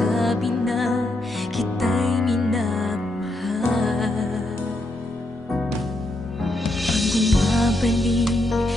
sabi na kita'y minamahal. Ang bumabalik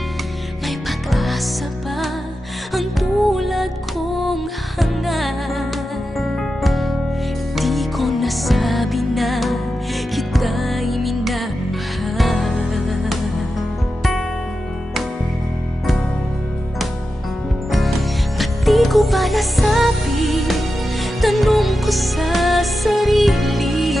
Tanong ko sa sarili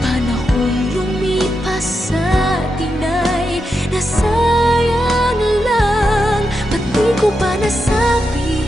Panahon lumipas sa atin ay Nasayang lang. Ba't di ko ba nasabi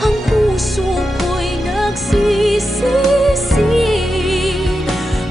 Ang puso ko'y nagsisisi?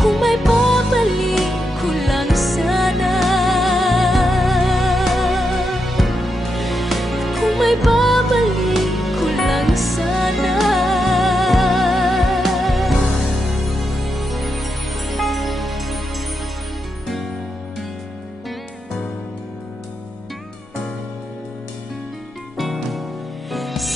Kung may babalik ko lang sana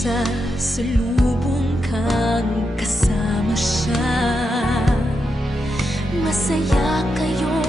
tuwing masasalubong kang kasama siya. Masaya kayo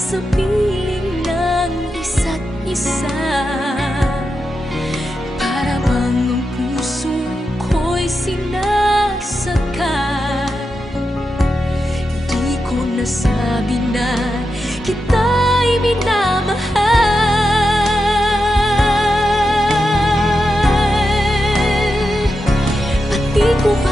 sa piling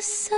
so